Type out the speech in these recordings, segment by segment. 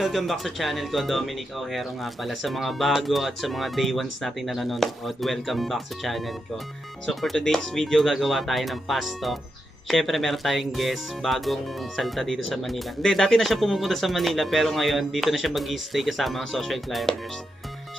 Welcome back sa channel ko, Dominic Ojero nga pala. Sa mga bago at sa mga day ones natin na nanonood, welcome back sa channel ko. So for today's video, gagawa tayo ng fast talk. Siyempre, meron tayong guest, bagong salta dito sa Manila. Hindi, dati na siya pumupunta sa Manila, pero ngayon, dito na siya mag stay kasama ang social climbers.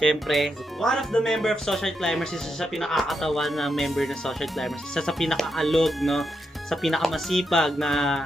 Siyempre, one of the member of Social Climbers, isa sa pinakakatawan na member ng Social Climbers, isa sa pinakaalog, no? Sa pinakamasipag na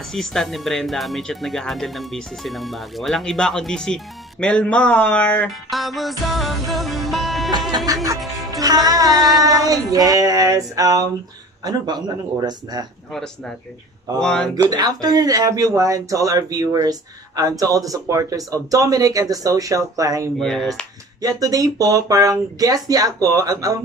assistant ni Brenda Amich at nag-handle ng business ng bago. Walang iba kundi si Melmar! I was on the mic. Hi! Yes! Um, ano ba? Ano, anong oras na? Oras natin. One, good two, afternoon, everyone, to all our viewers, and to all the supporters of Dominic and the Social Climbers. Yeah, today po, parang guest niya ako. Um, um,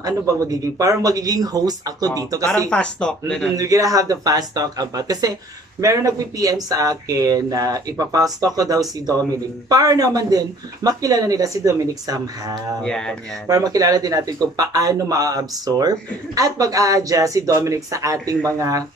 ano ba magiging? Parang magiging host ako Oh, dito. Parang Kasi, fast talk. Mm, we're gonna have the fast talk about. Kasi, meron nag-PM sa akin na ipapast talk ko daw si Dominic. Para naman din, makilala nila si Dominic somehow. Yan, yan. Para makilala din natin kung paano ma-absorb at mag-a-adjust si Dominic sa ating mga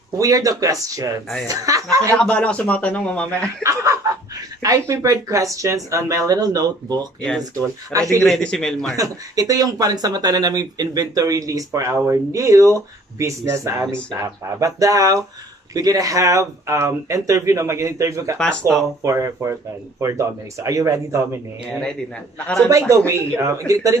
weirdo questions. Ayan. Nakakabala ko sa mga tanong mo mamaya. I prepared questions on my little notebook in Yan. the school. Ready, ready si Melmar. ito yung parang samantala namin inventory list for our new business, sa aming tapa. But now, we're gonna have um interview na mag-interview ka Fast ako for for for Dominic. So are you ready, Dominic? Yeah, ready na. So by the way, um, ganito rin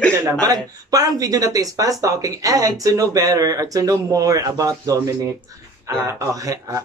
na lang. Parang, parang video na to is fast talking and to know better or to know more about Dominic uh, Auhe- uh,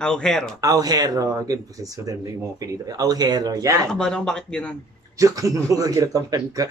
Aujero. Aujero. Ganun po so din yung mga pinito. Aujero. Yan. Nakakabala ko bakit ganun? Joke mo ka kinakabahan ka.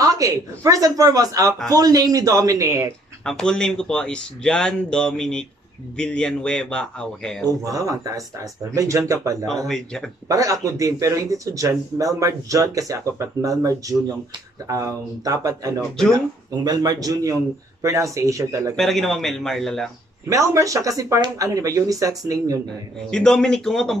Okay, first and foremost, uh, Ah. full name ni Dominic. Ang full name ko po is John Dominic Villanueva Aujero. Oh wow, ang taas-taas pa. May John ka pala. Oh, may John. Parang ako din, pero hindi to John. Melmar John kasi ako, but Melmar June yung um, dapat ano. June? Yung Melmar June yung pronunciation talaga. Pero ginawang Melmar la lang. Melmar siya kasi parang ano diba, unisex name yun eh. Si Dominic ko nga pang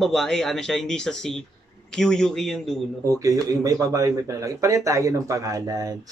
babae, ano siya, hindi sa si QUE yung dulo. Okay, yung, yung may babae may panalagi. Pare tayo ng pangalan.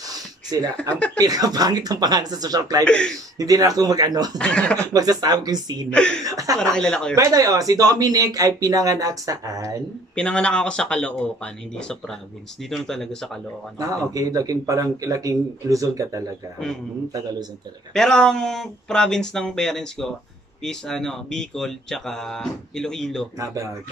Sila, ang pinakapangit ng pangalan sa social climate. Hindi na ako mag-ano, magsasabi kung sino. Parang kilala ko yun. By the way, oh, si Dominic ay pinanganak saan? Pinanganak ako sa Caloocan, hindi sa province. Dito na talaga sa Caloocan. Ah, okay. Laking parang, laking Luzon ka talaga. Mm. Mm, taga Luzon talaga. Pero ang province ng parents ko is ano, Bicol tsaka Iloilo. Habang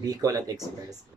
Bicol at Express.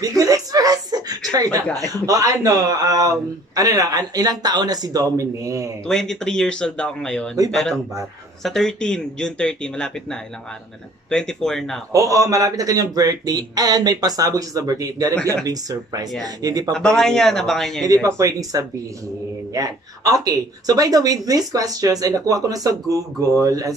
Bicol Express! Sorry na. Pagkain. O ano, um, ano lang, an- ilang taon na si Dominic? 23 years old ako ngayon. Uy, pero batang bata. Sa 13, June 13, malapit na, ilang araw na lang. 24 na ako. Oo, malapit na kanyang birthday and may pasabog siya sa birthday. Be a big surprise. Yan, yan. Hindi pa Abangan pwedeng- yan, oo. abangan yan, Hindi pa guys. pwedeng sabihin. Yan. Okay. So by the way, these questions ay nakuha ko na sa Google and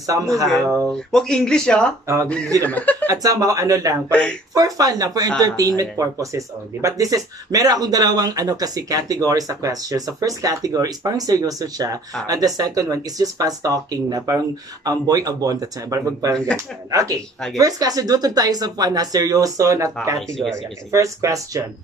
somehow Wag English ah! uh, hindi naman. At somehow ano lang, parang for fun lang, for entertainment Ah, purposes only. But this is, meron akong dalawang ano kasi category sa questions. So first category is parang seryoso siya. Ah. And the second one is just fast talking na parang um, boy abon that time. Parang, parang ganyan. Okay. Okay. First question, doon tayo sa fun na seryoso na Okay, category. sige, sige, sige. First question.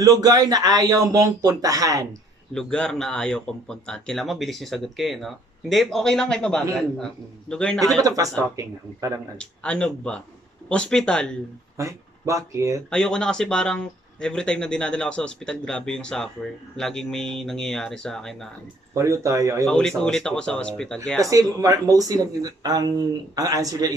Lugar na ayaw mong puntahan. Lugar na ayaw kong puntahan. Kailangan mabilis yung sagot kayo, no? Hindi, okay lang kahit mabagal. Mm. Ah, lugar na Hindi ayaw ba ito fast talking? Parang ano? Ano ba? Hospital. Ay, bakit? Ayoko na kasi parang every time na dinadala ako sa hospital, grabe yung suffer. Laging may nangyayari sa akin na Pareho tayo. Ayaw paulit-ulit ako sa hospital. Kaya Kasi ako, mar- mostly nag- ang ang answer dyan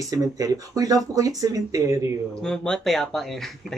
is cemetery. Uy, love ko kayo cemetery. Mm, bakit payapa eh.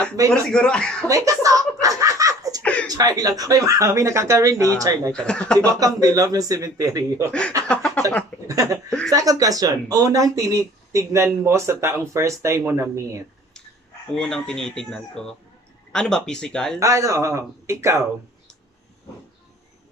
At may, Pero siguro, may kasama. Char lang. May marami nakaka-relate. Ah. Char lang. Char. Kang they love yung cemetery. Second question. Hmm. Unang tinitignan mo sa taong first time mo na meet? Unang tinitignan ko. Ano ba, physical? Ah, ano, ikaw.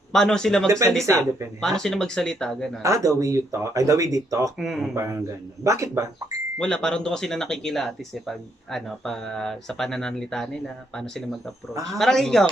Paano sila Depende magsalita? sa'yo, depende. Paano sila magsalita? Ganun. Ah, the way you talk. Ay, the way they talk. Mm. Parang gano'n. Bakit ba? Wala, parang doon ko sila nakikilatis eh. Pag, ano, pa, sa pananalita nila, paano sila mag-approach. Ah, parang ikaw.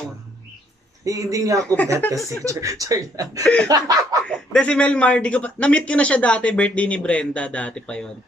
Eh, hindi niya ako bet kasi. Char, lang. Si Melmar, di ko pa, na-meet ko na siya dati, birthday ni Brenda, dati pa yon.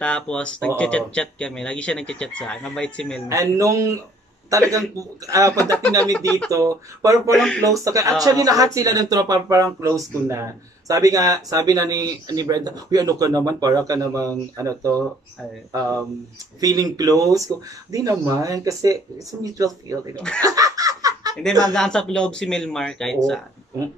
Tapos, nag-chat-chat kami. Lagi siya nag-chat sa akin. Mabait si Melmar. And nung talagang ah, pagdating namin dito, parang parang close na. Actually, Oo, lahat sila ng tropa parang close ko na. Sabi nga, sabi na ni, ni Brenda, uy, ano ka naman, para ka namang, ano to, um, feeling close. Ko, di naman, kasi it's a mutual feel, you know. Hindi, magaan sa loob si Milmar kahit Oo. sa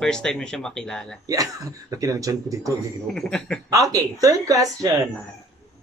first time mo siya makilala. Yeah. Laki ng tiyan ko dito. okay, third question.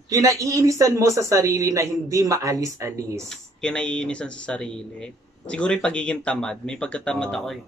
Kinaiinisan mo sa sarili na hindi maalis-alis. Kinaiinisan sa sarili. Siguro yung pagiging tamad. May pagkatamad Ah. ako eh.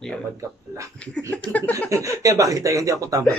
Yun. Tamad ka pala. Kaya bakit tayo hindi ako tamad?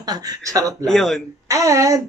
Charot lang. Yun. And,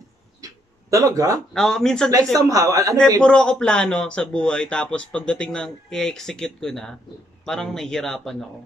talaga? Ah, minsan Like kasi, somehow, ano hindi, ba puro ako plano sa buhay. Tapos pagdating ng i-execute ko na, parang Hmm. nahihirapan ako.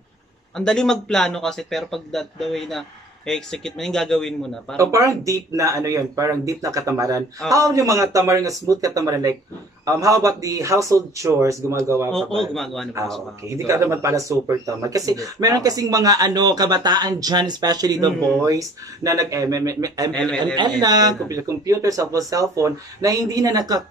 Ang dali magplano kasi, pero pag that the way na i-execute mo, yung gagawin mo na. Parang, parang deep na ano yun, parang deep na katamaran. Ah. How yung mga tamaran na smooth katamaran like um how about the household chores gumagawa oo, pa oh, ba? gumagawa na Ah, sa okay. Hindi ka naman pala super tamad. Kasi Hindi. meron Ah. kasing mga ano, kabataan dyan, especially the Mm. boys, na nag-ML na, computer, computer, cellphone, cellphone, na hindi na naka,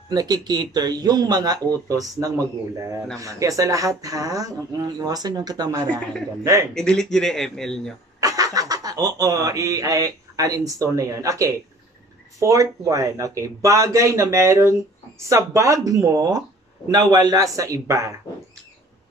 nakikater yung mga utos ng magulang. Naman. Kaya sa lahat ha, mm, iwasan yung katamaran. I-delete nyo na yung ML nyo. Oo, i- i- uninstall na yan. Okay. Fourth one, okay. Bagay na meron sa bag mo na wala sa iba.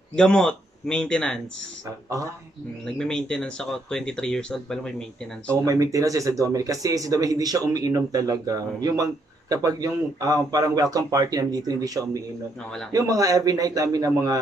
Gamot. Maintenance. Ah, Hmm, Nagme-maintenance ako. 23 years old pa lang may maintenance. oh, may maintenance si Dominic. Kasi si Dominic hindi siya umiinom talaga. Mm. Yung mang, kapag yung ah, parang welcome party namin dito, hindi siya umiinom. No, wala. Yung mga every night namin ng mga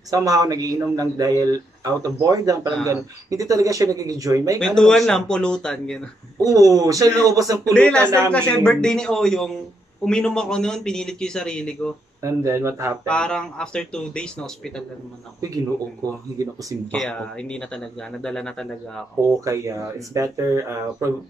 somehow nagiinom ng dahil out of boredom, parang Ah. ganun. Hindi talaga siya nag-enjoy. May ano Kwentuhan siya. lang, pulutan, gano'n. Oo, siya naubos ng Hindi, pulutan last time namin. kasi birthday ni Oyong, uminom ako noon, pinilit ko yung sarili ko. And then, what happened? Parang after two days, na hospital na naman ako. Uy, ginuog ko. Hindi na ko simba ko. Kaya hindi na talaga, nadala na talaga ako. Oo, kaya it's better, uh, pro-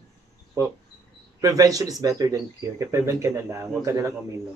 pro- prevention is better than cure. Kaya prevent ka na lang, huwag ka na lang uminom.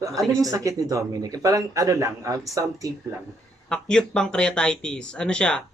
ano yung sakit ni Dominic? Parang ano lang, uh, some tip lang. Acute pancreatitis. Ano siya?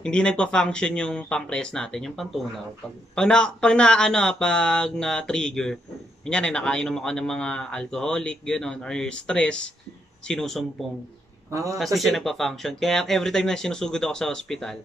Hindi nagpa-function yung pancreas natin, yung pantunaw. Pag, pag na, pag na, ano, pag na-trigger, yan ay nakainom ako ng mga alcoholic, gano'n, or stress, sinusumpong. Ah, Kasi, siya nagpa-function. Kaya every time na sinusugod ako sa hospital,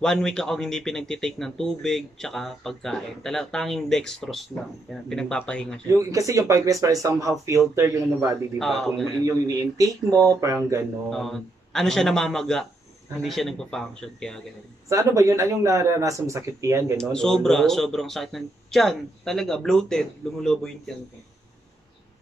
one week ako hindi pinagtitake ng tubig, tsaka pagkain. Tala, tanging dextrose lang. Pinagpapahinga siya. yung, kasi yung pancreas parang somehow filter yung ano body, di ba? Oo, Kung ganun. yung intake mo, parang gano'n. Ano siya namamaga. Hindi siya nagpa-function. Kaya ganun. Sa ano ba yun? Anong naranasan mo sakit yan? Gano'n? Sobra, Ulo? sobrang sakit ng tiyan. Talaga, bloated. Lumulobo yung tiyan ko.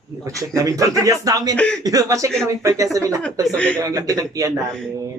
Ipa-check namin pancreas namin. Ipa-check namin pancreas namin lahat. Ang laki ng tiyan namin.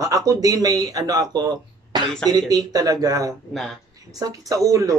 Ah, ako din, may ano ako, May sakit tinitake talaga. na. Sakit sa ulo.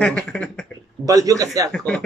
Balyo kasi ako.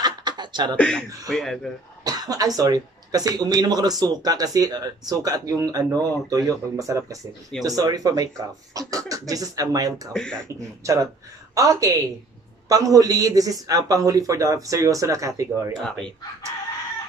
Charot lang. Uy, ano. I'm sorry. Kasi umiinom ako ng suka kasi uh, suka at yung ano, toyo, masarap kasi. Yung- So sorry for my cough. This is a mild cough lang. Mm. Charot. Okay. Panghuli, this is uh, panghuli for the seryoso na category. Okay.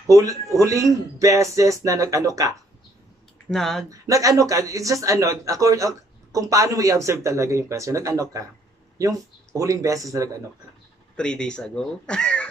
Hul huling beses na nag-ano ka. Nag, Nag-ano ka, it's just ano, accord, uh, kung paano mo i-observe talaga yung question, nag-ano ka. Yung huling beses na nag-ano ka. three days ago.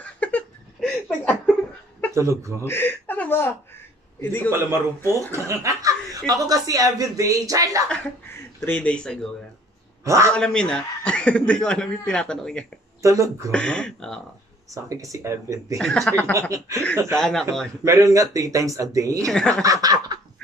Talaga? ano ba? Hindi ko pala marupok. ako kasi everyday. Lang. Three days ago. Ha? Hindi ko alam yun, ha? Hindi ko alam yung tinatanong niya. Talaga? Oo. Sa akin kasi everyday. Sana all. Meron nga three times a day.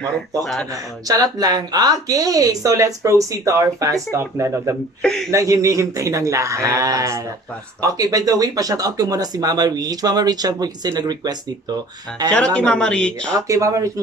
Marupok. Sana all. Charot lang. Okay, so let's proceed to our fast talk na no, the, nang hinihintay ng Fast lahat. talk, fast talk. Okay, by the way, pa-shoutout ko muna si Mama Rich. Mama Rich, siya po kasi nag-request dito. Ah, Eh, shoutout kay Mama Rich. Okay, Mama Rich.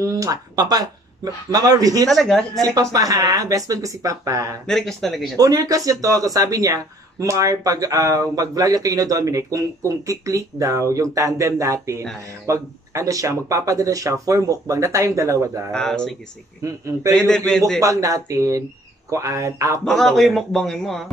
Papa, Ma- Mama Rich. Talaga? Si Papa ha. Best friend ko si Papa. Nirequest talaga siya. O, request niya to. Sabi niya, Mar, pag ah, mag-vlog na kayo na Dominic, kung, kung kiklik daw yung tandem natin, Ay, pag ano siya, magpapadala siya for mukbang na tayong dalawa daw. Ah, sige, sige. Mm-mm. Pero Pwede, yung, pwede. yung mukbang natin, kuan, apple Baka ako yung mukbangin mo, ha?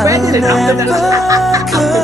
Pwede rin. After the, after the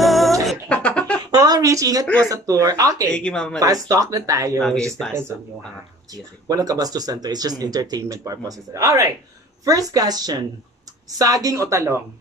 Oh, Rich, ingat po sa tour. Okay. Thank you, Mama Fast Rich. talk na tayo. Okay, Just fast talk. on you, ha? Ah, sige. Walang kabastusan to. It's just Mm. entertainment purposes. Alright. First question. Saging o talong?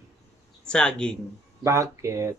Saging. Bakit?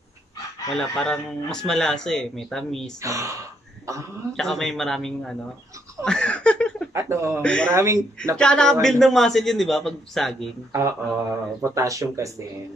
Wala, parang mas malasa eh. May tamis. Ah, Tsaka may maraming ano. ano, maraming Tsaka nakabuild ng muscle yun, di ba? Pag saging. Oo, potassium kasi.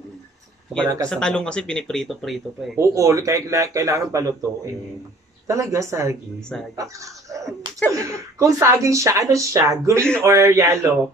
Yeah, sa talong kasi piniprito-prito pa eh. Oo, kaya kailangan palutuin. Talaga saging. Saging. Kung saging siya, ano siya? Green or yellow?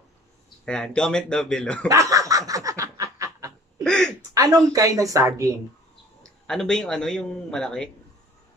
Ayan, comment down below. Anong kind ng saging? ano ba yung ano, yung malaki?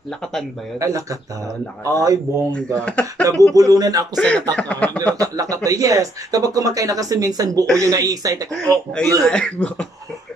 Lakatan ba yun? Ay, lakatan. Lakatan. Ay, bongga. Nabubulunan ako sa lakatan. lakatan. Yes. Kapag kumakain na kasi minsan buo yung nai-excite ako. Oh, Ayun,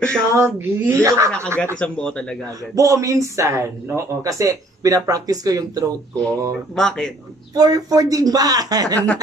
Shaggy. Hindi ko kinakagat isang buo talaga agad. Buo minsan. No? Kasi pinapractice ko yung throat ko. Bakit? For, for demand.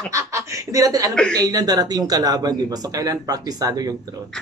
Hindi natin alam kung kailan darating yung kalaban, di ba? So, kailan praktisado yung throat.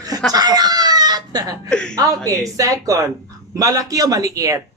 okay, Okay. second. Malaki o maliit?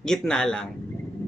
Gitna lang.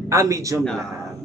Ah, medium Ah. lang.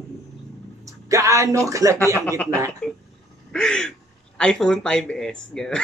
Gaano kalaki ang gitna? iPhone 5S. Ganun.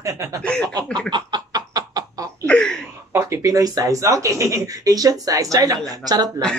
okay, Pinoy size. Okay, Asian size. Char lang. Charot lang.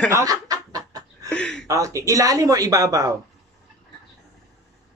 Okay. ilalim or ibabaw?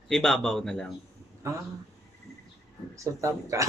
Ibabaw na lang. Ah. So, top ka.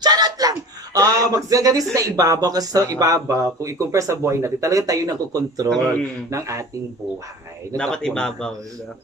Charot lang! Ah, magsaganis sa ibabaw kasi sa Ah. ibabaw, kung i-compare sa buhay natin, talaga tayo nagkocontrol Mm. ng ating buhay. Dapat Nagkakuna. ibabaw. no?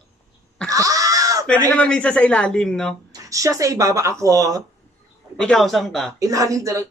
Pwede naman minsan sa ilalim, no? Siya sa ibabaw, ako, Ikaw, saan ka? ilalim talaga.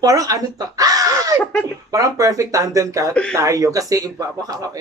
Parang ano to? Ay! Parang perfect tandem ka tayo kasi ibabaw ka.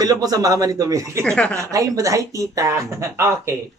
Hello po sa mama ni Dominic. hi, hi, tita. Okay.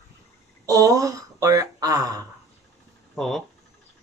O or ah? Oo.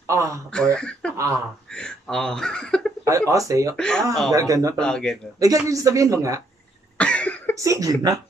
Ah or ah? Oh. Ay, oh, sa'yo. Ah, Oo. ganun. Oo, ganun. Ganun yung sabihin mo nga. Sige na.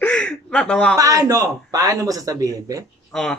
Natawa ako. Paano? Paano mo sasabihin, be? Ah,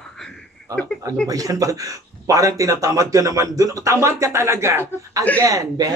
ano ba yan? Pa- Parang tinatamad ka naman dun. Tamad ka talaga. Again, be?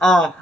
Oh.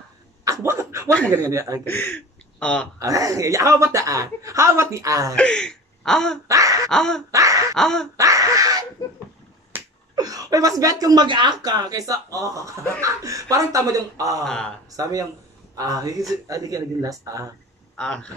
Ah, wag, wag mo ganyan. Again. Oh. Ay, how about the ah? How about the ah? Ah. Ah. Ah. May mas bet kang mag-ah ka kaysa oh. Parang tamad yung ah. Ah. Sabi yung ah, hindi ka naging last ah. Ah.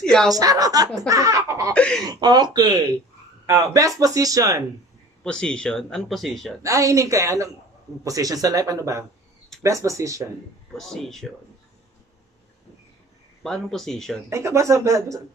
Yawa. okay. Ah, best position. Position? Anong position? Naiinig ka, anong position sa life, ano ba? Best position. Position. Paano position? Ay, ka ba sa, sa-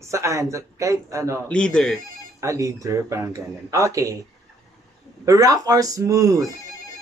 saan? Sa, kahit ano, Leader. a leader, parang ganun. Okay. Rough or smooth?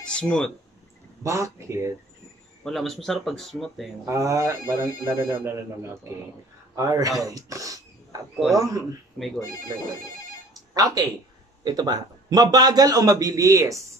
Smooth. Bakit? Wala, mas masarap pag smooth eh. Ah, parang, no, okay. Alright. Ako, May goal. okay. Ito ba? Mabagal o mabilis?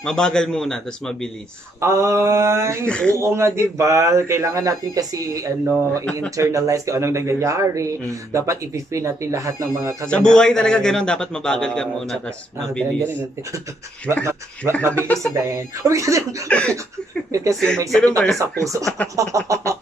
Mabagal muna, tapos mabilis. Ay, oo nga, di ba? Kailangan natin kasi, ano, i-internalize kung anong nangyayari. Mm. Dapat i-feel natin lahat ng mga Sa kaganapan. buhay talaga ganun, dapat mabagal ka Ah, muna, tapos ah, mabilis. ganun, ganun. Ma- ma- ma- mabilis din. kasi may sakit ako sa puso.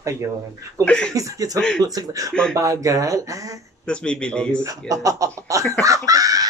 Ayun. Kung may sakit sa puso, mabagal. Ah, Tapos may bilis. Oh, Ganun.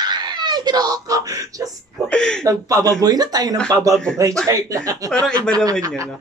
ay, tinoko. Diyos ko. Nagpababoy na tayo ng pababoy. Lang. Parang iba naman yun, no?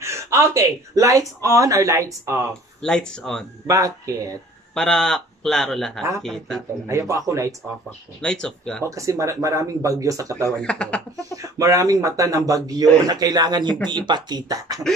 Okay. Lights on or lights off? Lights on. Bakit? Para klaro lahat, Ah, kita. kita. Ayaw po ako lights off ako. Lights off ka? Oh, kasi mar- maraming bagyo sa katawan ko. maraming mata ng bagyo na kailangan hindi ipakita.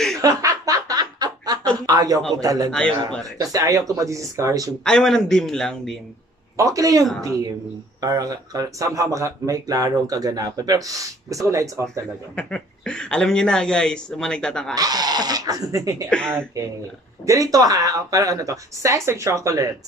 ayaw ko Okay. talaga. Ayaw mo pa rin. Kasi ayaw ko ma-discourage yung Ayaw mo ng dim lang, dim. Okay lang yung Ah. team. Para ka- somehow maka, may klarong kaganapan. Pero gusto ko lights off talaga. Alam niyo na, guys, mga nagtataka. okay. Ganito ha, parang ano to, sex or chocolate?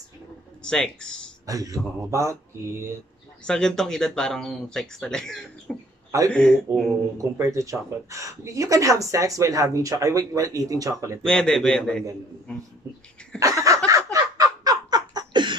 Sex. Ayun, bakit? Sa gantong edad, parang sex talaga. Ay, oo, Mm. compared to chocolate. You can have sex while having cho- ay, while eating chocolate. Pwede, pwede. ganun.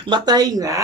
Matay nga.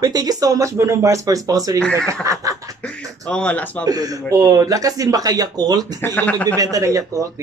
Wait, thank you so much, Bruno Mars, for sponsoring mo. Oo nga, last mga Bruno Mars. oh, lakas din ba kay Yakult? yung nagbibenta ng Yakult.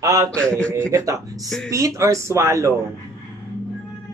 Okay, ito. Spit or swallow?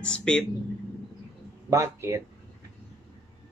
Spit. Bakit?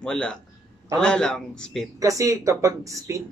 Wala. Wala Ah. lang, spit. Kasi kapag spit,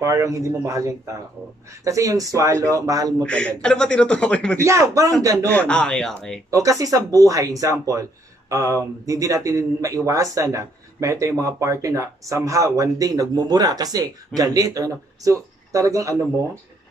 parang hindi mo mahal yung tao. Kasi yung swallow, mahal mo talaga. Ano ba tinutukoy mo dito? Yeah, parang ganon. Okay, okay. O kasi sa buhay, example, um, hindi natin maiwasan na may tayong mga partner na somehow one day nagmumura kasi galit or ano. So, talagang ano mo,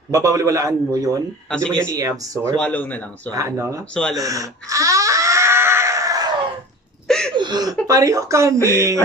babawaliwalaan mo yun. Ah, hindi mo sige. yan i-absorb. Swallow na lang, swallow. Ah, ano? Swallow na lang. Pareho kami.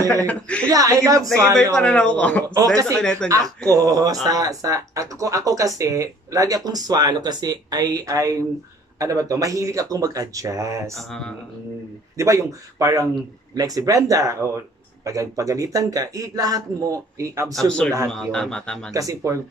Yeah, I Nag- love nag-iba yung pananaw ko. Oh, Dahil kasi ako, sa, sa, ako, ako kasi, lagi akong swallow kasi I, I'm, ano ba to, mahilig akong mag-adjust. Ah. Mm. Di ba yung parang, like si Brenda, o pag, pagalitan ka, eh, lahat mo, i-absorb mo Absorb lahat mo. yun. Tama, tama. Kasi for,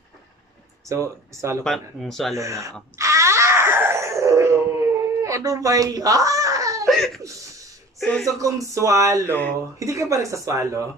so, swallow Pa- ka na. mm, swallow na ako. Ano ba yan? so, so kung swallow, hindi ka pa nagsaswallow?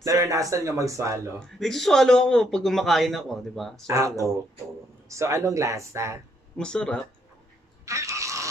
Naranasan nga mag-swallow? Nagsuswallow ako pag kumakain ako, di ba? Ah, Swallow. So, anong lasa? Masarap.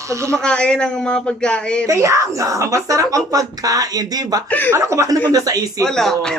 Pag kumakain ng mga pagkain. Kaya nga, masarap ang pagkain, di ba? Ano ko ba? Ano ba nasa isip Wala. mo?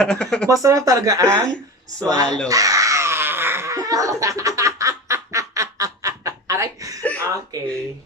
Masarap talaga ang Swallow. Aray. Okay.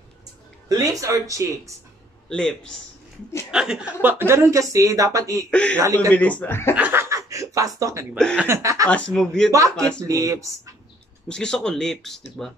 Lips or cheeks? Lips. Ba- Ganun kasi, dapat i-halikan Mabilis ko. na. Fast talk na, di ba? Fast move yun. Bakit fast move. lips? Mas gusto ko lips, di ba?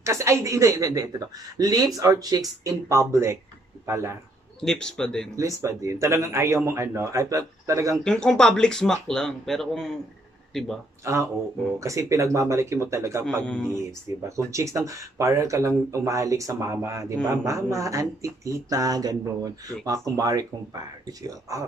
Kasi, ay, hindi, hindi, hindi, ito. Lips or cheeks in public pala. Lips pa din. Lips pa din. Talagang ayaw mong ano, ay ta- talagang, Kung, kung public smack lang, pero kung, di ba? ah, oo, Kasi pinagmamalaki mo talaga pag Mm. lips, di ba? Kung cheeks lang, para ka lang umalik sa mama, di ba? Mm. Mama, auntie, tita, ganun. Cheeks. Mga kumari kumpare.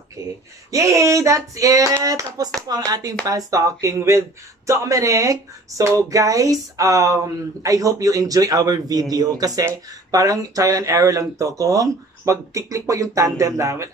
Okay. Yay! That's it! Tapos na po ang ating fast talking with Dominic. So, guys, um, I hope you enjoy our video Mm. kasi parang trial and error lang to kung mag-click po yung tandem Mm. namin.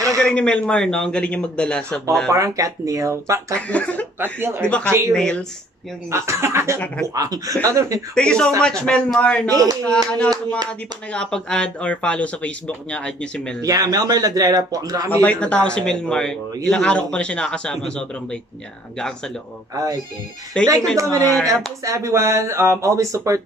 Pero ang galing ni Melmar, no? Ang galing niya magdala sa O, vlog. parang cat nail. Pa- cat nail. cat nail or di ba cat J- nails? Yung Ah, buang. Ano, Thank you so much, Melmar, no? Yay! Sa, ano, sa mga di pa nag-add or follow sa Facebook niya, add niyo si Melmar. Yeah, Melmar Ladrera po. Ang dami. Mabait na tao si Melmar. Oo, Ilang araw ko pa na siya nakakasama, sobrrong bait niya. Ang gaang sa loob. Okay. Thank, Thank you, you, Dominic. Melmar. And please, everyone, um, always support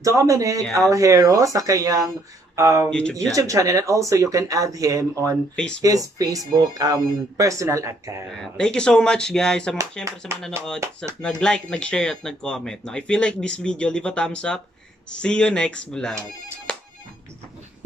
Dominic Yeah. Alhero sa kanyang um, YouTube YouTube, channel. channel. And also, you can add him on Facebook. his Facebook um, personal account. Thank you so much guys sa mga syempre sa mga nanood, sa nag-like, nag-share at nag-comment. No, if you like this video, leave a thumbs up. See you next vlog.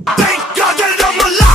Thank